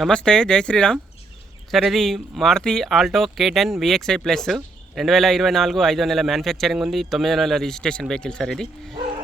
నమస్తే జై శ్రీరామ్. సార్ ఇది Maruti Alto K ten VXI plus. రెండు వేల ఇరవై నాలుగు ఐదో నెల మ్యానుఫ్యాక్చరింగ్ ఉంది. తొమ్మిదో నెల రిజిస్ట్రేషన్ వెహికల్ సార్ ఇది.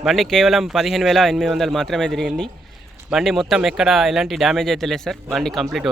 బండి కేవలం పదిహేను వేల ఎనిమిది వందలు మాత్రమే తిరిగింది. బండి మొత్తం ఎక్కడ ఎలాంటి డ్యామేజ్ అయితే లేదు సార్. బండి కంప్లీట్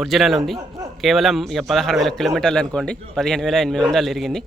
ఒరిజినల్ ఉంది. కేవలం ఇక పదహారు వేల కిలోమీటర్లు అనుకోండి పదిహేను వేల ఎనిమిది వందలు తిరిగింది.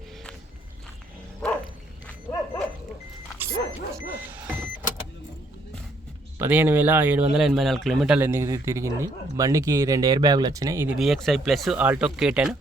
పదిహేను వేల ఏడు వందల ఎనభై నాలుగు కిలోమీటర్లు ఎందుకు తిరిగింది. బండికి రెండు ఎయిర్ బ్యాగులు వచ్చినాయి. ఇది VXI plus Alto K ten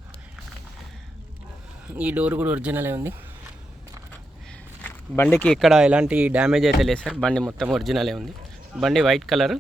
ఈ డోర్ కూడా ఒరిజినలే ఉంది. బండికి ఇక్కడ ఎలాంటి డ్యామేజ్ అయితే లేదు సార్. బండి మొత్తం ఒరిజినలే ఉంది. బండి వైట్ కలర్.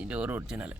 ఈ డోర్ ఒరిజినలే.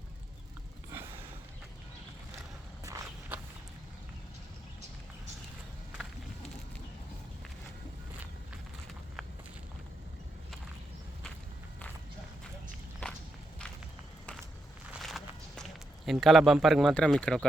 వెనకాల బంపర్కి మాత్రం ఇక్కడ ఒక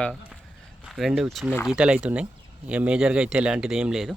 రెండు చిన్న గీతలు అవుతున్నాయి ఏ మేజర్గా అయితే ఇలాంటిది ఏం లేదు.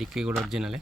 డిక్కీ కూడా ఒరిజినలే.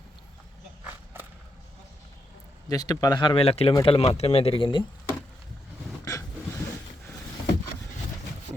జస్ట్ పదహారు వేల కిలోమీటర్లు మాత్రమే తిరిగింది.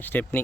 Stepney.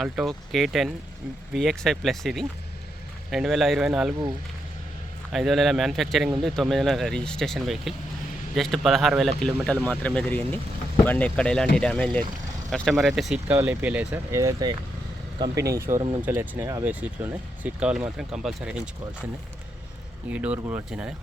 Alto K ten VXI plus ఇది. రెండు వేల ఇరవై నాలుగు ఐదో నెల మ్యానుఫ్యాక్చరింగ్ ఉంది తొమ్మిది నెలల రిజిస్ట్రేషన్ వెహికల్ జస్ట్ పదహారు వేల కిలోమీటర్లు మాత్రమే తిరిగింది. బండి ఎక్కడ ఎలాంటి డ్యామేజ్ లేదు. కస్టమర్ అయితే సీట్ కవర్లు అయిపోయలేదు సార్. ఏదైతే కంపెనీ షోరూమ్ నుంచి వచ్చినాయో అవే సీట్లు ఉన్నాయి సీట్ కవర్లు మాత్రం కంపల్సరీ వేయించుకోవాల్సిందే. ఈ డోర్ కూడా వచ్చినది.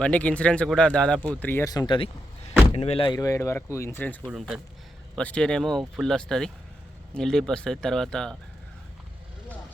బండికి ఇన్సూరెన్స్ కూడా దాదాపు త్రీ ఇయర్స్ ఉంటుంది. రెండు వేల ఇరవై ఏడు వరకు ఇన్సూరెన్స్ కూడా ఉంటుంది. ఫస్ట్ ఇయర్ ఏమో ఫుల్ వస్తుంది. నిల్డీప్ వస్తుంది తర్వాత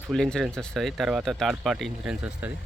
ఫుల్ ఇన్సూరెన్స్ వస్తుంది తర్వాత థర్డ్ పార్టీ ఇన్సూరెన్స్ వస్తుంది.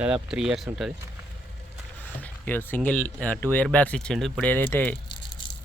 దాదాపు త్రీ ఇయర్స్ ఉంటుంది. సింగిల్ టూ ఇయర్ బ్యాగ్స్ ఇచ్చిండు. ఇప్పుడు ఏదైతే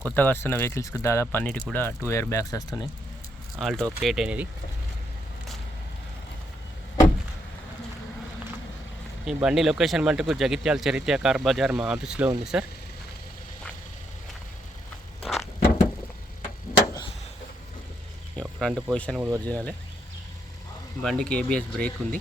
కొత్తగా వస్తున్న వెహికల్స్కి దాదాపు అన్నిటి కూడా టూ ఇయర్ బ్యాగ్స్ వస్తున్నాయి. ఆల్టో కేట్ అనేది. ఈ బండి లొకేషన్ మటుకు జగిత్యాల చరిత్ర కార్ బజార్ మా ఆఫీస్లో ఉంది సార్. ఫ్రంట్ పొజిషన్ కూడా ఒరిజినలే. బండికి ఏబిఎస్ బ్రేక్ ఉంది.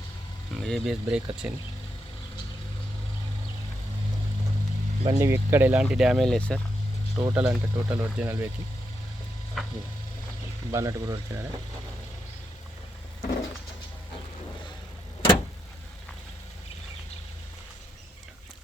ఏబిఎస్ బ్రేక్ వచ్చింది. బండి ఎక్కడ ఎలాంటి డ్యామేజ్ లేదు సార్. టోటల్ అంటే టోటల్ ఒరిజినల్ వెహికల్ బన్నట్ కూడా ఒరిజినలే.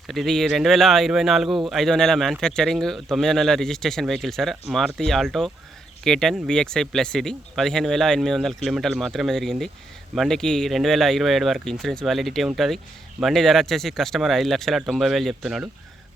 సార్ ఇది రెండు వేల ఇరవై నాలుగు ఐదో నెల మ్యానుఫ్యాక్చరింగ్ తొమ్మిదో నెల registration vehicle sir. Maruti Alto K ten VXI plus ఇది. పదిహేను వేల ఎనిమిది వందల కిలోమీటర్లు మాత్రమే తిరిగింది. బండికి రెండు వేల ఇరవై ఏడు వరకు ఇన్సూరెన్స్ వ్యాలిడిటీ ఉంటుంది. బండి ధర వచ్చేసి కస్టమర్ ఐదు లక్షల తొంభై వేలు చెప్తున్నాడు.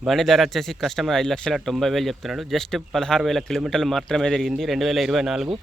బండి ధర వచ్చేసి కస్టమర్ ఐదు లక్షల తొంభై వేలు చెప్తున్నాడు. జస్ట్ పదహారు వేల కిలోమీటర్లు మాత్రమే తిరిగింది. రెండు వేల ఇరవై నాలుగు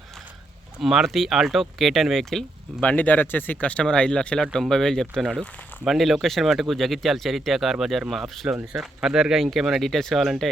మారుతి ఆల్టో కేటన్ వెహికల్ బండి ధర వచ్చేసి కస్టమర్ ఐదు లక్షల తొంభై వేలు చెప్తున్నాడు. బండి లొకేషన్ మటుకు జగిత్యాల చరిత్ర కార్ బజార్ మా ఆఫీస్లో ఉంది సార్. ఫర్దర్గా ఇంకేమైనా డీటెయిల్స్ కావాలంటే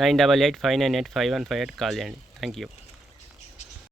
nine double eight five nine eight five one five eight call చేయండి. Thank you